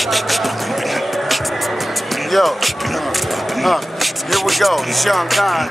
Yo, uh, here we go. Sean Khan,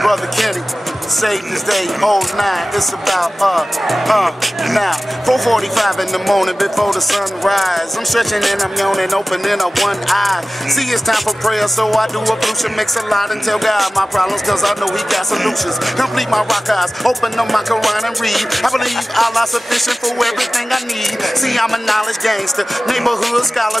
Brother Kenny. Save this day, old nine. It's about uh, uh, now. 4:45 in the morning before the sun rise. I'm stretching and I'm yawning, opening up one eye. See, it's time for prayer, so I do a ablution, make salat and tell God my problems, cause I know He got solutions. Complete my rock eyes, open up my Quran and read. I believe Allah sufficient for everything I need. See, I'm a knowledge gangster, neighborhood scholar,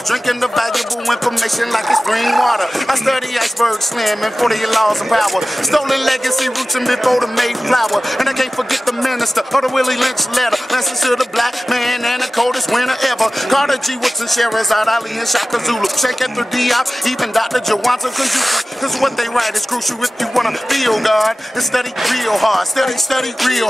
drinking the valuable information like it's green water. I study iceberg slim and 40 laws of power. Stolen legacy roots and before the Mayflower. And I can't forget the minister or the Willie Lynch letter. Listen to the black man and the coldest winter ever. Carter G. Woodson, Shahrazad Ali, and Shaka Zulu. Cheikh Anta Diop, even Dr. Jawanza Kunjufu. Cause what they write is crucial if you wanna feel God. And study real hard. Study, study real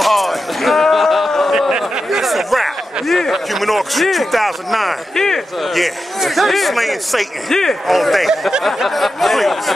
hard. It's a rap. Yeah. Human Orchestra Yeah. 2009. Yeah. Yeah. Yeah. Slaying Satan Yeah. all day. Please.